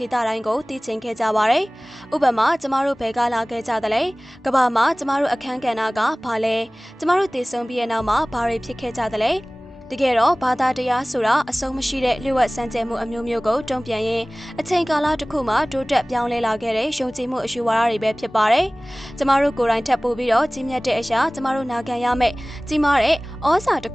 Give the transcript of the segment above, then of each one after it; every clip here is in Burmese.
ဒေတာတိုင်းကိုသိချင်ခဲ့ကြပါတယ်။ဥပမာကျမတို့ဘယ်ကလာခဲ့ကြသလဲ။ကဘာမှာကျမတို့အခန်းကဏ္ဍကဘာလဲ။ကျမတို့တည်ဆုံပြီးတဲ့နောက်မှာဘာတွေဖြစ်ခဲ့ကြသလဲ။ တကယ်တော့ဘာသာတရားဆိုတာအဆုံးမရှိတဲ့လျှို့ဝှက်စံကြယ်မှုအမျိုးမျိုးကိုတုံ့ပြန်ရင်အချိန်ကာလတစ်ခုမှတိုးတက်ပြောင်းလဲလာခဲ့တဲ့ယုံကြည်မှုအယူဝါဒတွေပဲဖြစ်ပါတယ်။ကျမတို့ကိုယ်တိုင်ထပ်ပို့ပြီးတော့ကြီးမြတ်တဲ့အရာကျမတို့နာခံရမယ့်ကြီးမားတဲ့ဩဇာတစ်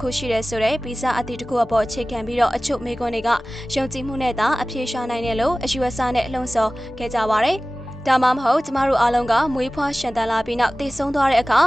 ခုရှိတဲ့ဆိုတဲ့ဗီဇအသည့်တစ်ခုအပေါ်အခြေခံပြီးတော့အချို့မိကွန်းတွေကယုံကြည်မှုနဲ့သာအပြေရှားနိုင်တယ်လို့အယူအဆနဲ့အလုံးစော်ခဲ့ကြပါတယ်။ဒါမှမဟုတ်ကျမတို့အားလုံးကမွေးဖွားရှင်သန်လာပြီးနောက်တည်ဆုံးသွားတဲ့အခါ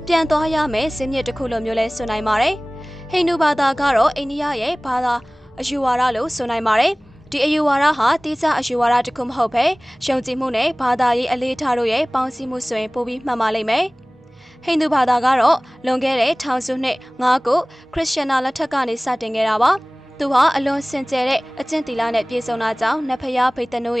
ပြန်သွားရမယ်ဇင်းမြစ်တစ်ခုလိုမျိုးလဲဆိုနိုင်ပါတယ်။ ဟိန္ဒူဘာသာကတော့အိန္ဒိယရဲ့ဘာသာအယူဝါဒလို့ဆိုနိုင်ပါတယ်။ဒီအယူဝါဒဟာတိကျအယူဝါဒတစ်ခုမဟုတ်ဘဲယုံကြည်မှုနဲ့ဘာသာရေးအလေးထားတို့ရဲ့ပေါင်းစည်းမှုဆိုရင်ပိုပြီးမှန်ပါလိမ့်မယ်။ဟိန္ဒူဘာသာကတော့လွန်ခဲ့တဲ့ထောင်စုနှစ်၅ခုခရစ်ယာန်လက်ထက်ကနေစတင်ခဲ့တာပါ။သူဟာအလွန်စင်ကြယ်တဲ့အကျင့်တီလာနဲ့ပြည့်စုံတာကြောင့်နဖယားဖိတနိုး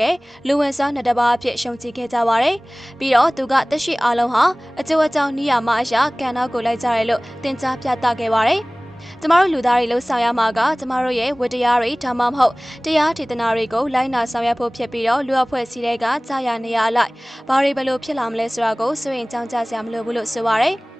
ရဲ့လူဝင်စားနှစ်တပါးအဖြစ်ရှုံချခဲ့ကြပါတယ်။ပြီးတော့သူကတရှိအားလုံးဟာအကျိုးအကြောင်းနီးယာမအရာကံနောက်ကိုလိုက်ကြတယ်လို့တင် जा ပြသခဲ့ပါတယ်။ ကျမတို့လူသားတွေလှုပ်ဆောင်ရမှာကကျမတို့ရဲ့ဝတ္တရားတွေဒါမှမဟုတ်တရားထေသနာတွေကိုလိုက်နာဆောင်ရွက်ဖို့ဖြစ်ပြီးတော့လူအဖွဲ့အစည်းတွေကကြာရနေရလိုက်ဘာတွေဘယ်လိုဖြစ်လာမလဲဆိုတာကိုစိုးရင်ကြောင်းကြစရာမလိုဘူးလို့ဆိုပါရယ်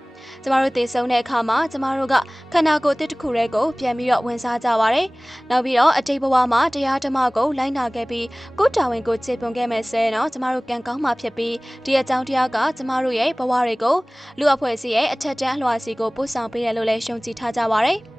ကျမတို့တည်ဆုံတဲ့အခါမှာကျမတို့ကခန္ဓာကိုယ်တစ်တစ်ခုတည်းကိုပြန်ပြီးတော့ဝင်စားကြပါရယ်။နောက်ပြီးတော့အတိတ်ဘဝမှာတရားဓမ္မကိုလိုက်နာခဲ့ပြီးကိုယ်တာဝန်ကိုခြေပွန်ခဲ့မယ်ဆိုရင်တော့ကျမတို့ကံကောင်းမှာဖြစ်ပြီးဒီအကြောင်းတရားကကျမတို့ရဲ့ဘဝတွေကိုလူအဖွဲ့အစည်းရဲ့အထက်တန်းအလွှာစီကိုပို့ဆောင်ပေးတယ်လို့လည်းရှုံကြည်ထားကြပါရယ်။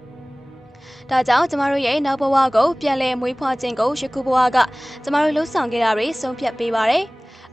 ဒါကြောင့်ကျမတို့ရဲ့နောက်ဘဝကိုပြန်လည်မွေးဖွားခြင်းကိုယခုဘဝကကျမတို့လှုပ်ဆောင်ခဲ့တာတွေဆုံးဖြတ်ပေးပါရယ်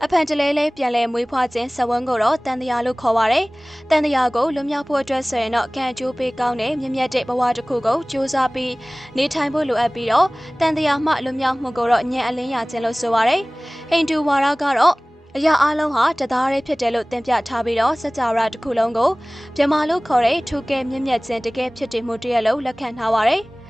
အဖန်တလဲလဲပြန်လဲမွေးဖွားခြင်းစဝန်းကိုတော့တန်တရာလို့ခေါ်ပါရယ်။တန်တရာကိုလွန်မြောက်ဖို့အတွက်ဆိုရင်တော့ကံအကျိုးပေးကောင်းတဲ့မြင့်မြတ်တဲ့ဘဝတစ်ခုကိုကြိုးစားပြီးနေထိုင်ဖို့လိုအပ်ပြီးတော့တန်တရာမှလွန်မြောက်မှုကိုတော့ညံအလင်းရခြင်းလို့ဆိုပါရယ်။ဟိန္ဒူဝါဒကတော့အရာအလုံးဟာတသားရဲဖြစ်တယ်လို့တင်ပြထားပြီးတော့စကြဝဠာတစ်ခုလုံးကိုမြမလို့ခေါ်တဲ့ထူကဲမြင့်မြတ်ခြင်းတကယ်ဖြစ်တည်မှုတရလို့လက်ခံထားပါရယ်။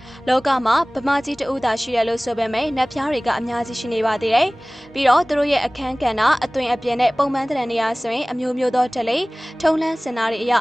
လောကမှာဗမာကြီးတဦးသာရှိရလို့ဆိုပေမဲ့နတ်ဖျားတွေကအများကြီးရှိနေပါသေးတယ်။ပြီးတော့သူတို့ရဲ့အခန်းကဏ္ဍအသွင်အပြင်နဲ့ပုံမှန်တဲ့နေရာဆိုရင်အမျိုးမျိုးသောတက်လေထုံလန်းစင်နာတွေအရ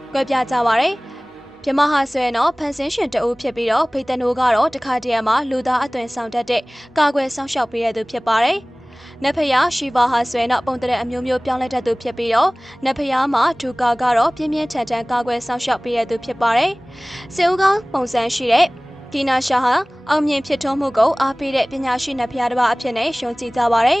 ကွဲပြားကြပါရယ်။ပြမဟာဆွဲတော့ဖန်ဆင်းရှင်တအုပ်ဖြစ်ပြီးတော့ဖိတနိုးကတော့တခါတည်းမှာလူသားအသွင်ဆောင်တတ်တဲ့ကာကွယ်ဆောင်ရှောက်ပေးရသူဖြစ်ပါတယ်။နဖယားရှီဗာဟာဆွဲတော့ပုံတဲ့အမျိုးမျိုးပြောင်းလဲတတ်သူဖြစ်ပြီးတော့နဖယားမှာဒူကာကတော့ပြင်းပြင်းထန်ထန်ကာကွယ်ဆောင်ရှောက်ပေးရသူဖြစ်ပါတယ်။စေဦးကောင်းပုံစံရှိတဲ့ ကီနာရှာဟာအောင်မြင်ဖြစ်ထွန်းမှုကိုအားပေးတဲ့ပညာရှိနှစ်ဖျားတစ်ပါးအဖြစ်နဲ့ရှုံကြည်ကြပါတယ်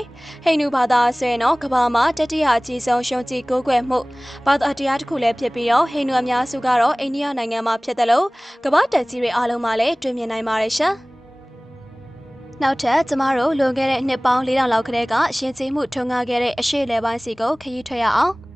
။ဟိန္ဒူဘာသာဆိုရင်တော့ကမ္ဘာမှာတတိယအကြီးဆုံးရှုံကြည်ကိုးကွယ်မှုဘာသာတရားတစ်ခုလည်းဖြစ်ပြီးတော့ဟိန္ဒူအများစုကတော့အိန္ဒိယနိုင်ငံမှာဖြစ်တယ်လို့ကမ္ဘာတက်ကြီးတွေအားလုံးမှာလည်းတွေ့မြင်နိုင်ပါတယ်ရှင်။နောက်ထပ်ကျမတို့လွန်ခဲ့တဲ့နှစ်ပေါင်း4000လောက်ကတည်းကရှင်ကျေးမှုထွန်းကားခဲ့တဲ့အရှိလေပိုင်းစီကိုခရီးထွက်ရအောင်။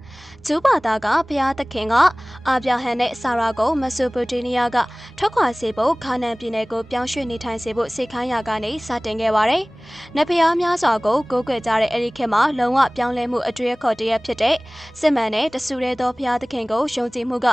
ဂျူးဘာသာကဘုရားသခင်ကအာဗြဟံနဲ့ဆာရာကိုမက်ဆိုပိုတေးနီးယားကထွက်ခွာစေဖို့ခါနန်ပြည်နယ်ကိုပြောင်းရွှေ့နေထိုင်စေဖို့စိတ်ခိုင်းရာကနေစတင်ခဲ့ပါတယ်။နဖျားများစွာကိုကိုးကွယ်ကြတဲ့အဲဒီခေတ်မှာလုံဝပြောင်းလဲမှုအတွေ့အခေါ်တရက်ဖြစ်တဲ့စစ်မှန်တဲ့တဆူရဲသောဘုရားသခင်ကိုယုံကြည်မှုက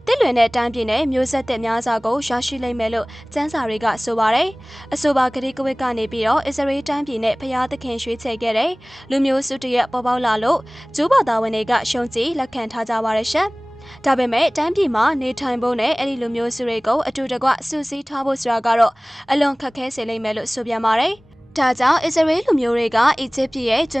တစ်လွင်တဲ့တန်းပြင်းနဲ့မျိုးဆက်တဲ့များစွာကိုရရှိလိမ့်မယ်လို့စန်းစာတွေကဆိုပါတယ်။အဆိုပါဂရိကဝိကနေပြီးတော့အစ္စရေးတန်းပြင်းနဲ့ဖျားသခင်ရွှေ့ချယ်ခဲ့တဲ့လူမျိုးစုတရက်ပေါ်ပေါက်လာလို့ဂျူးဘာသာဝင်တွေကရှုံကြည်လက်ခံထားကြပါရရှင်။ဒါပေမဲ့တန်းပြည်မှာနေထိုင်ဖို့နဲ့အဲ့ဒီလူမျိုးစုတွေကိုအတူတကွစုစည်းထားဖို့ဆိုတာကတော့အလွန်ခက်ခဲစေလိမ့်မယ်လို့ဆိုပြန်ပါတယ်။ဒါကြောင့်အစ္စရေးလူမျိုးတွေကအီဂျစ်ပြည်ရဲ့ကျွံ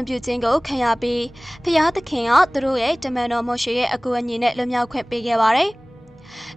ပြူချင်းကိုခံရပြီးဖျားသခင်ကသူတို့ရဲ့တမန်တော်မောရှေရဲ့အကူအညီနဲ့လွမြောက်ခွင့်ပေးခဲ့ပါတယ်။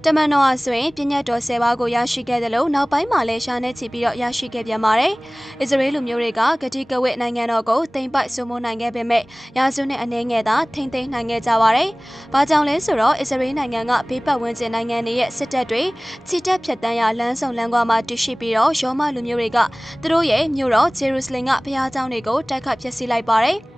တမန်တော်ဟာဆိုရင်ပြည့်ညတ်တော်၁၀ပါးကိုရရှိခဲ့တယ်လို့နောက်ပိုင်းမှာလည်းရှာနေချီပြီးတော့ရရှိခဲ့ပြန်ပါတယ်။အစ္စရေးလူမျိုးတွေကဂတိကဝိနိုင်ငံတော်ကိုတင်ပိုက်ဆွမိုးနိုင်ခဲ့ပေမဲ့ရာစုနဲ့အနေငယ်သာထိမ့်သိမ်းနိုင်ခဲ့ကြပါတယ်။ဘာကြောင့်လဲဆိုတော့အစ္စရေးနိုင်ငံကဘေးပတ်ဝန်းကျင်နိုင်ငံတွေရဲ့စစ်တပ်တွေချီတက်ဖြတ်တန်းရလမ်းဆောင်လမ်းကွာမှာတည်ရှိပြီးတော့ရောမလူမျိုးတွေကသူတို့ရဲ့မြို့တော်ဂျေရုဆလင်ကဘုရားကျောင်းတွေကိုတိုက်ခတ်ဖျက်ဆီးလိုက်ပါတယ်။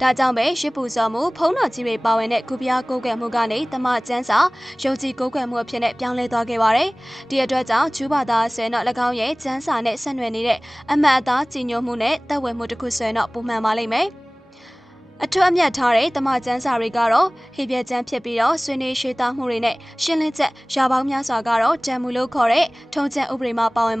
ဒါကြောင့်ပဲရှစ်ပူဇော်မှုဖုံးတော်ကြီးတွေပါဝင်တဲ့ကုပြားကိုးကွယ်မှုကနေတမကျန်းစာယုံကြည်ကိုးကွယ်မှုအဖြစ်နဲ့ပြောင်းလဲသွားခဲ့ပါတယ်။ဒီအတွက်ကြောင့်ဂျူးဘာသာဆွေတော့၎င်းရဲ့ကျန်းစာနဲ့ဆက်နွယ်နေတဲ့အမှတ်အသားကြီးညိုမှုနဲ့တက်ဝဲမှုတစ်ခုဆွဲတော့ပုံမှန်ပါလိမ့်မယ်။အထွတ်အမြတ်ထားတဲ့တမကျန်းစာတွေကတော့ဟေပြကျန်းဖြစ်ပြီးတော့ဆွေးနွေးရှေ့သားမှုတွေနဲ့ရှင်းလင်းချက်ရာပေါင်းများစွာကတော့တံမူလို့ခေါ်တဲ့ထုံးကျန်ဥပဒေမှာပါဝင်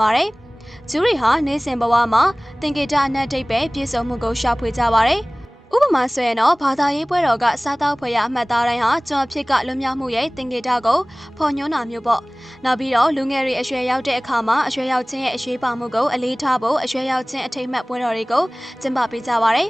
ပါတယ်။ဂျူရီဟာနေစဉ်ဘဝမှာသင်္ကေတအနက်ဒိတ်ပဲပြည့်စုံမှုကိုရှာဖွေကြပါတယ်။ ဥပမာဆိုရင်တော့ဘာသာရေးပွဲတော်ကစားတောက်ဖွယ်ရအမှတ်သားတိုင်းဟာကျွန်အဖြစ်ကလွတ်မြောက်မှုရဲ့တင်ကေတာကိုဖော်ညွှန်းတာမျိုးပေါ့နောက်ပြီးတော့လူငယ်တွေအရွယ်ရောက်တဲ့အခါမှာအရွယ်ရောက်ခြင်းရဲ့အရေးပါမှုကိုအလေးထားဖို့အရွယ်ရောက်ခြင်းအထိတ်အမှတ်ပွဲတော်တွေကိုကျင်းပပေးကြပါရတယ်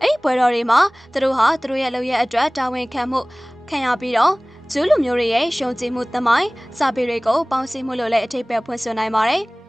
အဲ့ဒီပွဲတော်တွေမှာသူတို့ဟာသူတို့ရဲ့လုပ်ရအတွက်တာဝန်ခံမှုခံရပြီးတော့ကျူးလူမျိုးတွေရဲ့ရှုံချမှုသမိုင်းစာပေတွေကိုပေါင်းစည်းမှုလို့လည်းအထိတ်ပဲဖွင့်ဆိုနိုင်ပါတယ်။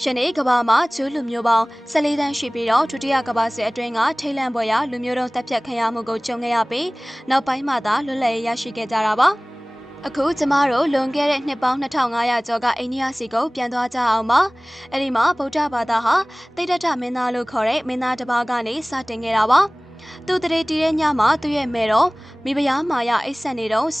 ယနေ့ကမ္ဘာမှာကျူးလူမျိုးပေါင်း14တန်းရှိပြီးတော့ဒုတိယကမ္ဘာစစ်အတွင်းကထိတ်လန့်ပွဲရလူမျိုးတုံးတပ်ဖြတ်ခံရမှုကိုကြုံခဲ့ရပြီးနောက်ပိုင်းမှာသာလွတ်လပ်ရေးရရှိခဲ့ကြတာပါ။အခုကျမတို့လွန်ခဲ့တဲ့နှစ်ပေါင်း2500ကျော်ကအိန္ဒိယစီကိုပြန်သွားကြအောင်ပါ။အဲ့ဒီမှာဗုဒ္ဓဘာသာဟာတိတ္တမင်းသားလို့ခေါ်တဲ့မင်းသားတစ်ပါးကနေစတင်ခဲ့တာပါ။ သူတရေတီတဲ့ညမှာသူ့ရဲ့မဲတော်မိဖုရားမာရအိတ်ဆက်နေတော့ဆ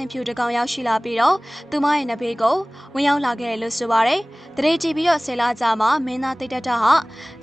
င်ဖြူတကောင်ရောက်ရှိလာပြီးတော့သူမရဲ့နဘေးကိုဝင်ရောက်လာခဲ့တယ်လို့ဆိုပါတယ်။တရေတီပြီးတော့ဆယ်လကြာမှာမင်းသားတိတ်တတဟာ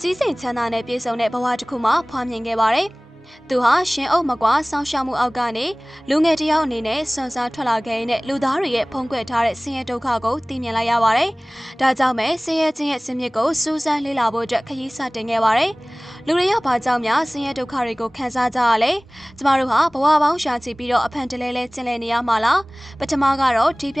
စီးစိမ်ချမ်းသာနဲ့ပြည့်စုံတဲ့ဘဝတစ်ခုမှာဖွားမြင်ခဲ့ပါတယ်။ သူဟာရှင်အုပ်မကွာစောင်းရှောက်မှုအောက်ကနေလူငယ်တယောက်အနေနဲ့စွန့်စားထွက်လာခဲ့တဲ့လူသားတွေရဲ့ဖုံးကွယ်ထားတဲ့ဆင်းရဲဒုက္ခကိုသိမြင်လိုက်ရပါတယ်။ဒါကြောင့်ပဲဆင်းရဲခြင်းရဲ့ဆင်းမြစ်ကိုစူးစမ်းလေ့လာဖို့အတွက်ခရီးစတင်ခဲ့ပါတယ်။လူတွေရဘာကြောင့်များဆင်းရဲဒုက္ခတွေကိုခံစားကြရလဲ။ကျမတို့ဟာဘဝပေါင်းရှာချီပြီးတော့အဖန်တလဲလဲကျင်လည်နေရမှာလား။ပထမကတော့ဒီပြ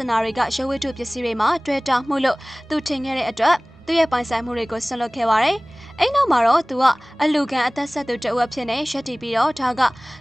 ဿနာတွေကရုပ်ဝတ္ထုပစ္စည်းတွေမှာတွေ့တာမှုလို့သူထင်ခဲ့တဲ့အတွက်သူ့ရဲ့ပိုင်ဆိုင်မှုတွေကိုဆွလွတ်ခဲ့ပါတယ်။ အဲ့နောက်မှာတော့သူကအလူခံအသက်ဆက်သူတအုပ်အဖြစ်နဲ့ရက်တီပြီးတော့ဒါက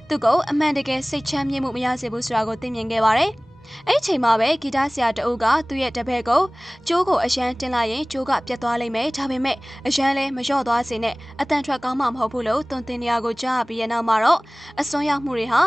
သူ့ကိုအမှန်တကယ်စိတ်ချမ်းမြေ့မှုမရစေဘူးဆိုတာကိုသိမြင်ခဲ့ပါတယ်။အဲ့ချိန်မှာပဲဂီတဆရာတအုပ်ကသူ့ရဲ့တပည့်ကိုကျိုးကိုအရန်တင်လိုက်ရင်ကျိုးကပြတ်သွားလိမ့်မယ်ဒါပေမဲ့အရန်လည်းမလျော့သွားစေနဲ့အတန်ထွက်ကောင်းမှမဟုတ်ဘူးလို့သွန်သင်နေရကိုကြားပြီးရနောက်မှာတော့အစွန်းရောက်မှုတွေဟာ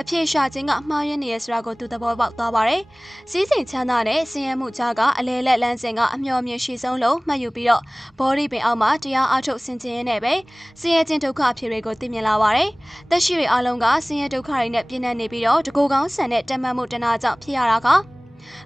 အပြေရှာခြင်းကမှားယွင်းနေရဆိုတာကိုသူသဘောပေါက်သွားပါတယ်။စီးစိမ်ချမ်းသာတဲ့ဆင်းရဲမှုကြားကအလဲလက်လန်းစဉ်ကအမျော်မြင်ရှိဆုံးလို့မှတ်ယူပြီးတော့ဘော်ဒီပင်အောက်မှာတရားအားထုတ်ဆင်ခြင်ရင်းနဲ့ပဲဆင်းရဲခြင်းဒုက္ခအဖြစ်တွေကိုသိမြင်လာပါတယ်။သက်ရှိတွေအလုံးကဆင်းရဲဒုက္ခတွေနဲ့ပြည့်နှက်နေပြီးတော့တကူကောင်းဆန်တဲ့တမန်မှုတနာကြောင့်ဖြစ်ရတာက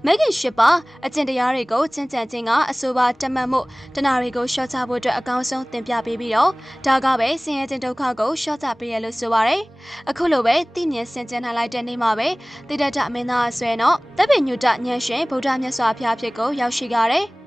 မဂ်ကင်ရှစ်ပါအကျင့်တရားတွေကိုကျင့်ကြံခြင်းကအဆိုပါတမန်မှုတနာတွေကိုရှော့ချဖို့အတွက်အကောင်းဆုံးသင်ပြပေးပြီးတော့ဒါကပဲဆင်းရဲခြင်းဒုက္ခကိုရှော့ချပေးရလို့ဆိုပါရယ်အခုလိုပဲသိမြင်စင်ကြင်ထားလိုက်တဲ့နေ့မှာပဲတိတ္တမင်းသားအဆွဲတော့တပ်ပင်ညုတညံရှင်ဗုဒ္ဓမြတ်စွာဘုရားဖြစ်ကိုရောက်ရှိကြတယ်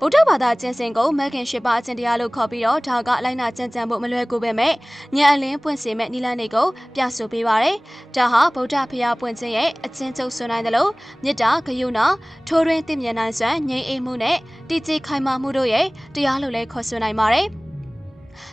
ဗုဒ္ဓဘာသာကျင့်စဉ်ကိုမဂ်ကင်ရှိပါအကျင့်တရားလို့ခေါ်ပြီးတော့ဒါကလိုက်နာကျင့်ကြံဖို့မလွယ်ကူပေမဲ့ညံအလင်းပွင့်စေမဲ့နိလန်းတွေကိုပြဆိုပေးပါရတယ်။ဒါဟာဗုဒ္ဓဘုရားပွင့်ခြင်းရဲ့အချင်းချုပ်ဆိုနိုင်တယ်လို့မေတ္တာဂယုဏထိုးရင်းသိမြင်နိုင်စွမ်းငြိမ်းအိမ်မှုနဲ့တည်ကြည်ခိုင်မာမှုတို့ရဲ့တရားလို့လည်းခေါ်ဆိုနိုင်ပါတယ်။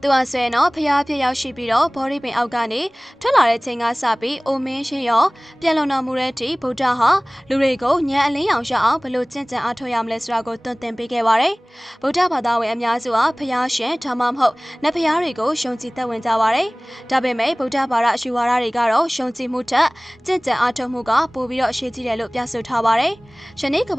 သူဟာဆွဲတော့ဖျားဖြစ်ရောက်ရှိပြီးတော့ဘော်ဒီပင်အောက်ကနေထွက်လာတဲ့ချိန်ကစပြီးအိုမင်းရှင်းရောပြန်လုံတော်မူတဲ့အထိဗုဒ္ဓဟာလူတွေကိုညံအလင်းရောင်ရအောင်ဘလို့ကျင့်ကြံအားထုတ်ရမလဲဆိုတာကိုသွန်သင်ပေးခဲ့ပါတယ်။ဗုဒ္ဓဘာသာဝင်အများစုဟာဖျားရှင်ဒါမှမဟုတ်နတ်ဖျားတွေကိုယုံကြည်သက်ဝင်ကြပါတယ်။ဒါပေမဲ့ဗုဒ္ဓဘာသာအယူဝါဒတွေကတော့ယုံကြည်မှုထက်ကျင့်ကြံအားထုတ်မှုကပိုပြီးတော့အရှိကြီးတယ်လို့ပြဆိုထားပါတယ်။ယနေ့ကမ္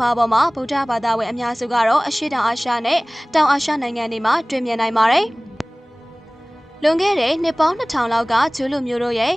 ဘာပေါ်မှာဗုဒ္ဓဘာသာဝင်အများစုကတော့အရှိတောင်အာရှနဲ့တောင်အာရှနိုင်ငံတွေမှာတွေ့မြင်နိုင်ပါတယ်။ လွန်ခဲ့တဲ့နှစ်ပေါင်း2000လောက်ကဂျူးလူမျိုးတို့ရဲ့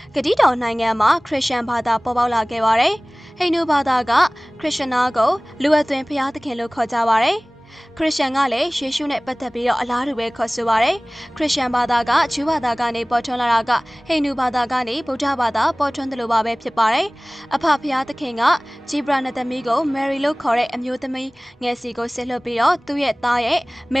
ဂတိတော်နိုင်ငံမှာခရစ်ယာန်ဘာသာပေါ်ပေါက်လာခဲ့ပါတယ်။ဟိန္ဒူဘာသာကခရစ်ယာန်နာကိုလူအသွင်ဖျားသခင်လို့ခေါ်ကြပါတယ်။ခရစ်ယာန်ကလည်းယေရှုနဲ့ပတ်သက်ပြီးတော့အလားတူပဲခေါ်ဆိုပါတယ်။ခရစ်ယာန်ဘာသာကဂျူးဘာသာကနေပေါ်ထွန်းလာတာကဟိန္ဒူဘာသာကနေဗုဒ္ဓဘာသာပေါ်ထွန်းတယ်လို့ပါပဲဖြစ်ပါတယ်။အဖဖျားသခင်ကဂျီဘရာနသမီးကိုမယ်ရီလို့ခေါ်တဲ့အမျိုးသမီးငယ်စီကိုဆစ်လွတ်ပြီးတော့သူ့ရဲ့သားရဲ့မေ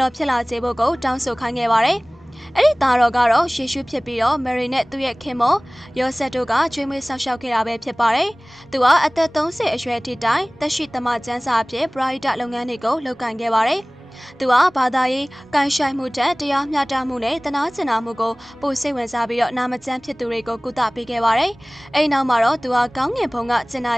တော်ဖြစ်လာစေဖို့ကိုတောင်းဆိုခိုင်းခဲ့ပါတယ်။ အဲ့ဒီသားတော်ကတော့ယေရှုဖြစ်ပြီးတော့မယ်ရီနဲ့သူ့ရဲ့ခင်မောယောဆက်တို့ကကျွေးမွေးဆောက်ရှောက်ခဲ့တာပဲဖြစ်ပါတယ်။သူကအသက်30အရွယ်ထိတိုင်တက်ရှိသမကျန်းစာအဖြစ်ပရာဟိတလုပ်ငန်းတွေကိုလုပ်ကိုင်ခဲ့ပါတယ်။သူကဘာသာရေးကန်ရှိုင်မှုတဲ့တရားမျှတမှုနဲ့တနာကျင်နာမှုကိုပိုစိတ်ဝင်စားပြီးတော့နာမကျန်းဖြစ်သူတွေကိုကုသပေးခဲ့ပါတယ်။အဲဒီနောက်မှာတော့သူကကောင်းငင်ဘုံကကျင်နာ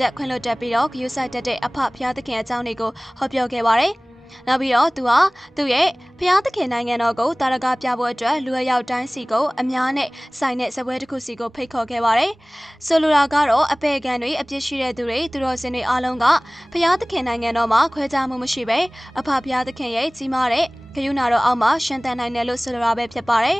တက်ခွင့်လွှတ်တက်ပြီးတော့ဂယုဆိုင်တက်တဲ့အဖဖျားသခင်အကြောင်းတွေကိုဟောပြောခဲ့ပါတယ်။ နောက်ပြီးတော့သူဟာသူ့ရဲ့ဖျားသခင်နိုင်ငံတော်ကိုတာရကပြဖို့အတွက်လူအယောက်တိုင်းစီကိုအများနဲ့ဆိုင်တဲ့ဇပွဲတစ်ခုစီကိုဖိတ်ခေါ်ခဲ့ပါတယ်။ဆိုလိုတာကတော့အပေခံတွေအပြစ်ရှိတဲ့သူတွေသူတော်စင်တွေအားလုံးကဖျားသခင်နိုင်ငံတော်မှာခွဲခြားမှုမရှိပဲအဖဖျားသခင်ရဲ့ကြီးမားတဲ့ဂယုဏတော်အောက်မှာရှင်သန်နိုင်တယ်လို့ဆိုလိုတာပဲဖြစ်ပါတယ်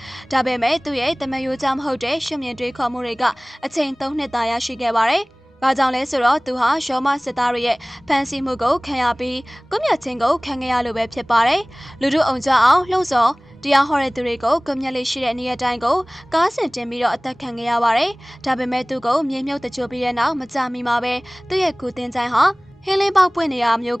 ။ဒါပေမဲ့သူ့ရဲ့တမန်ရိုးကြမဟုတ်တဲ့ရှင်မြင်တွေးခေါ်မှုတွေကအချိန်၃နှစ်သာရရှိခဲ့ပါတယ်။။ ဘာကြောင့်လဲဆိုတော့သူဟာရောမစစ်သားတွေရဲ့ဖမ်းဆီးမှုကိုခံရပြီးကွပ်မျက်ခြင်းကိုခံခဲ့ရလို့ပဲဖြစ်ပါတယ်။လူတို့အောင်ကြအောင်လှုံ့ဆော်တရားဟောတဲ့သူတွေကိုကွပ်မျက်လေးရှိတဲ့နေရာတိုင်းကိုကားဆင်တင်ပြီးတော့အသက်ခံခဲ့ရပါတယ်။ဒါပေမဲ့သူကမြေမြုပ်တချို့ပြီးတဲ့နောက်မကြမီမှာပဲသူ့ရဲ့ကုသင်းချိုင်းဟာ ဟင်းလေးပေါက်ပွင့်နေရမျိုး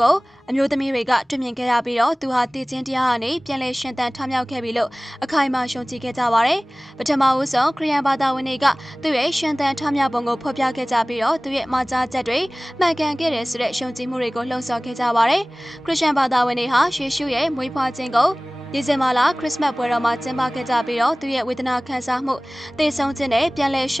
ကိုအမျိုးသမီးတွေကတွေ့မြင်ခဲ့ရပြီးတော့သူဟာတည်ခြင်းတရားကနေပြန်လည်ရှင်သန်ထမြောက်ခဲ့ပြီလို့အခိုင်အမာရှုံချခဲ့ကြပါတယ်။ပထမဦးဆုံးခရီးယန်ဘာသာဝင်တွေကသူ့ရဲ့ရှင်သန်ထမြောက်ပုံကိုဖော်ပြခဲ့ကြပြီးတော့သူရဲ့မှာကြားချက်တွေမှန်ကန်ခဲ့တယ်ဆိုတဲ့ရှုံချမှုတွေကိုလှုံ့ဆော်ခဲ့ကြပါတယ်။ခရစ်ယာန်ဘာသာဝင်တွေဟာယေရှုရဲ့မွေးဖွားခြင်းကိုဒီဇင်ဘာလခရစ်စမတ်ပွဲတော်မှာကျင်းပခဲ့ကြပြီးတော့သူရဲ့ဝေဒနာခံစားမှုတည်ဆုံခြင်းနဲ့ပြန်လည်ရှ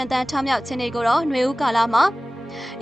င်သန်ထမြောက်ခြင်းတွေကိုတော့ຫນွေဦးကာလမှာ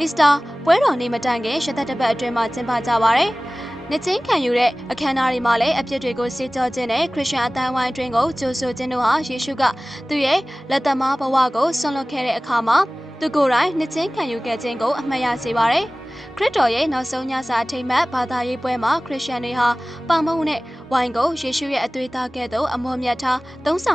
အီစတာပွဲတော်နေ့မတိုင်ခင်ရှသက်တပတ်အတွင်းမှာကျင်းပကြပါရယ်။နှစ်ချင်းခံယူတဲ့အခမ်းအနားတွေမှာလည်းအပြစ်တွေကိုစေကြောခြင်းနဲ့ခရစ်ယာန်အတိုင်းဝိုင်းအတွင်းကိုကြိုးဆိုခြင်းတို့ဟာယေရှုကသူ့ရဲ့လက်သမားဘဝကိုဆွန့်လွတ်ခဲ့တဲ့အခါမှာသူကိုယ်တိုင်နှစ်ချင်းခံယူခဲ့ခြင်းကိုအမှတ်ရစေပါရယ်။ခရစ်တော်ရဲ့နောက်ဆုံးညစာအထိမ်းအမှတ်ဘာသာရေးပွဲမှာခရစ်ယာန်တွေဟာပေါင်မုံနဲ့ဝိုင်ကိုယေရှုရဲ့အသွေးသားကဲ့သို့အမွန်မြတ်ထားသုံးဆော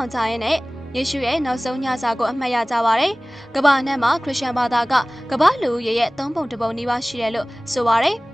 င်ကြရင်းနဲ့ ယေရှုရဲ့နောက်ဆုံးညစာကိုအမှတ်ရကြပါတယ်။ကမ္ဘာနဲ့မှာခရစ်ယာန်ဘာသာကကမ္ဘာလူဦးရေရဲ့သုံးပုံတစ်ပုံနီးပါးရှိတယ်လို့ဆိုပါတယ်။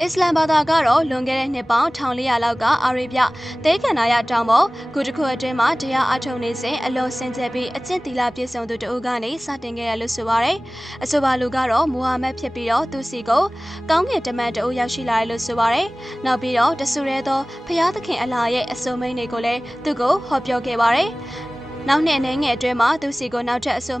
အစ္စလမ်ဘာသာကတော့လွန်ခဲ့တဲ့နှစ်ပေါင်း1400လောက်ကအာရေဗျတဲခန္ဓာရတောင်ပေါ်ခုတစ်ခုအတွင်းမှာတရားအထုတ်နေစဉ်အလွန်စင်ကြယ်ပြီးအကျင့်တီလာပြည့်စုံသူတဦးကနေစတင်ခဲ့ရလို့ဆိုပါတယ်။အဆိုပါလူကတော့မူဟာမက်ဖြစ်ပြီးတော့သူစီကိုကောင်းကင်တမန်တဦးရောက်ရှိလာတယ်လို့ဆိုပါတယ်။နောက်ပြီးတော့တဆူရဲသောဖျားသခင်အလားရဲ့အစုံမိန်တွေကိုလည်းသူ့ကိုဟောပြောခဲ့ပါတယ်။ နောက်နှစ်အနေငယ်အတွင်းမှာသူစီကိုနောက်ထပ်အစိုး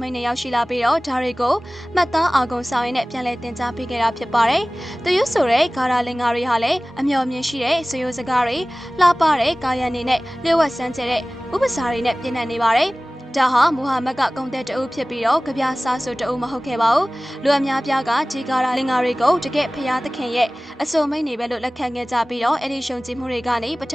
မိတ်နဲ့ရောက်ရှိလာပြီးတော့ဒါတွေကိုမှတ်သားအာဂုံဆောင်ရင်းနဲ့ပြန်လည်တင် जा ပေးခဲ့တာဖြစ်ပါတယ်။သူရွဆိုတဲ့ဂါရာလင်္ကာတွေဟာလည်းအမျော်မြင်ရှိတဲ့စရိုးစကားတွေလှပတဲ့ကာယံနေနဲ့လျှို့ဝှက်စမ်းကျတဲ့ဥပစာတွေနဲ့ပြည့်နေနေပါတယ်။ဒါဟာမူဟာမက်ကကုံတဲ့တအုပ်ဖြစ်ပြီးတော့ကြပြစားဆိုတအုပ်မဟုတ်ခဲ့ပါဘူး။လူအများပြားကဒီကာရာလင်္ကာတွေကိုတကယ်ဖျားသခင်ရဲ့အစုံမိတ်နေပဲလို့လက်ခံခဲ့ကြပြီးတော့အဲ့ဒီရှုံကြည်မှုတွေကနေပထ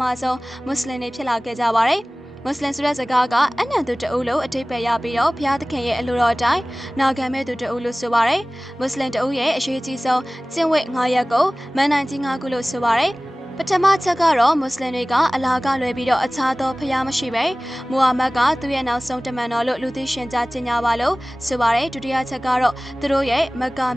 မဆုံးမွတ်စလင်တွေဖြစ်လာခဲ့ကြပါတယ်။ မွတ်စလင်ဆိုတဲ့စကားကအနန္တတအုပ်လို့အထိပ္ပယ်ရပြီးတော့ဘုရားသခင်ရဲ့အလိုတော်အတိုင်းနာခံမဲ့သူတအုပ်လို့ဆိုပါတယ်။မွတ်စလင်တအုပ်ရဲ့အရေးကြီးဆုံးကျင့်ဝတ်9ရပ်ကိုမန်နိုင်ကြီး9ခုလို့ဆိုပါတယ်။ပထမချက်ကတော့မွတ်စလင်တွေကအလာကလွယ်ပြီးတော့အခြားသောဖျားမရှိပဲမူဟာမက်ကသူ့ရဲ့နောက်ဆုံးတမန်တော်လို့လူသိရှင်ကြားကြေညာပါလို့ဆိုပါတယ်ဒုတိယချက်ကတော့သူတို့ရဲ့မက္ကာ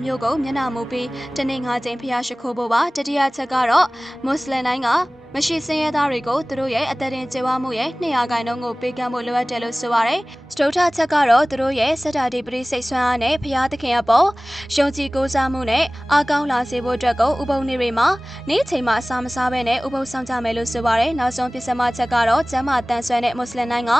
မြို့ကိုမျက်နှာမူပြီးတနေ့၅ချိန်ဖျားရှိခိုးဖို့ပါတတိယချက်ကတော့မွတ်စလင်တိုင်းက မရှိစင်းရဲသားတွေကိုသူတို့ရဲ့အသက်တင်ကျေဝမှုရဲ့200ခိုင်နှုန်းကိုပေးကမ်းဖို့လိုအပ်တယ်လို့ဆိုပါတယ်။စတုထချက်ကတော့သူတို့ရဲ့စက်တာဒီပရိစိတ်ဆွမ်းအားနဲ့ဖျားသခင်အပေါ်ယုံကြည်ကိုးစားမှုနဲ့အားကောင်းလာစေဖို့အတွက်ကိုဥပုံနေတွေမှာနေ့ချိန်မှာအစာမစားဘဲနဲ့ဥပုံဆောင်ကြမယ်လို့ဆိုပါတယ်။နောက်ဆုံးပစ္စမချက်ကတော့ကျမ်းမာတန်ဆွမ်းတဲ့မွတ်စလင်နိုင်ငံ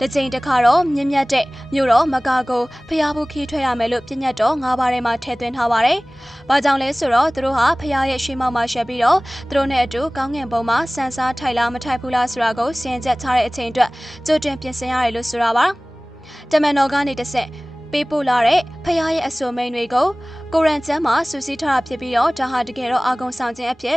တစ်ချိန်တစ်ခါတော့မြင့်မြတ်တဲ့မြို့တော်မကာကိုဖျားဖို့ခီးထွက်ရမယ်လို့ပြညတ်တော်၅ပါးထဲမှာထည့်သွင်းထားပါတယ်။ဘာကြောင့်လဲဆိုတော့သူတို့ဟာဖျားရဲ့ရွှေမောက်မှာရှက်ပြီးတော့သူတို့နဲ့အတူကောင်းငင်ပုံမှာဆန်စားထိုက်လားမထိုက်ဘူးလားဆိုတာကိုစင်ကြက်ထားတဲ့အချိန်အတွက်ကြိုတင်ပြင်ဆင်ရတယ်လို့ဆိုတာပါ။တမန်တော်ကနေတစ်ဆက်ပေးပို့လာတဲ့ဖခင်ရဲ့အဆိုမိန်တွေကိုကိုရန်ကျမ်းမှာစူးစီးထားတာဖြစ်ပြီးတော့ဒါဟာတကယ်တော့အာဂုံဆောင်ခြင်းအဖြစ်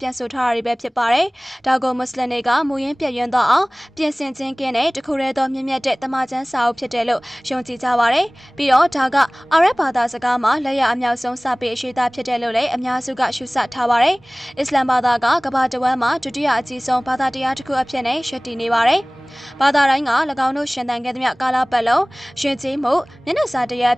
ပြန်ဆိုထားတာတွေပဲဖြစ်ပါတယ်။ဒါကိုမွတ်စလင်တွေကမူရင်းပြည့်ရင်းတော့အောင်ပြင်ဆင်ခြင်းကင်းတဲ့တခုတည်းသောမြင့်မြတ်တဲ့တမန်ကျမ်းစာအုပ်ဖြစ်တယ်လို့ယုံကြည်ကြပါတယ်။ပြီးတော့ဒါကအာရဗ်ဘာသာစကားမှာလက်ရအမြောက်ဆုံးစာပေအရှိသားဖြစ်တယ်လို့လည်းအများစုကရှုဆထားပါတယ်။အစ္စလမ်ဘာသာကကမ္ဘာတဝန်းမှာဒုတိယအကြီးဆုံးဘာသာတရားတစ်ခုအဖြစ်နဲ့ရှက်တည်နေပါတယ်။ဘာသာတိုင်းက၎င်းတို့ရှင်သန်ခဲ့သမျှကာလပတ်လုံးရှင်ကြီးမှုမျက်နှာစာတရား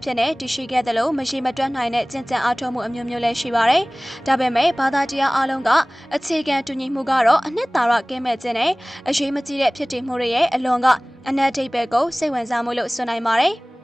ဖြစ်နေတည်ရှိခဲ့သလိုမရှိမတွက်နိုင်တဲ့ကျင့်ကြံအားထုတ်မှုအမျိုးမျိုးလည်းရှိပါတယ်။ဒါပေမဲ့ဘာသာတရားအလုံးကအခြေခံတူညီမှုကတော့အနှစ်သာရကင်းမဲ့ခြင်းနဲ့အရေးမကြီးတဲ့ဖြစ်တည်မှုတွေရဲ့အလွန်ကအနက်ထိပ်ပဲကိုစိတ်ဝင်စားမှုလို့ဆိုနိုင်ပါတယ်။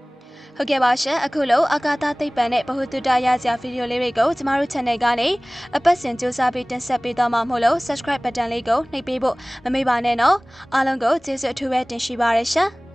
ဟုတ်ကဲ့ပါရှင်အခုလို့အာကာသသိပ္ပံနဲ့ဘ ഹു တုတရစရာဗီဒီယိုလေးတွေကိုကျမတို့ channel ကနေအပတ်စဉ်စူးစမ်းပြီးတင်ဆက်ပေးသွားမှာမို့လို့ subscribe button လေးကိုနှိပ်ပေးဖို့မမေ့ပါနဲ့နော်အားလုံးကိုကျေးဇူးအထူးပဲတင်ရှိပါရရှင်